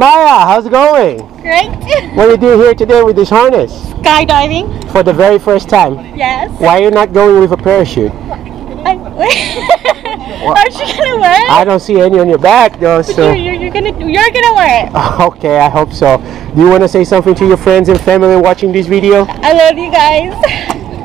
Mayra, how's it going? Great. What are you doing here today with this harness? Skydiving. For the very first time. Yes. Why are you not going with a parachute? I, Aren't you gonna wear it? I don't see any on your back though, so. You're, you're, you're gonna you're gonna wear it. Okay, I hope so. Do you want to say something to your friends and family watching this video? I love you guys.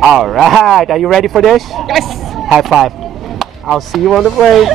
All right, are you ready for this? Yes. High five. I'll see you on the plane.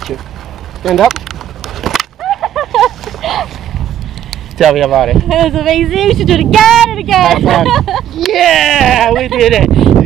Got you. Stand up. Tell me about it. It was amazing. We should do it again and again. Yeah, we did it.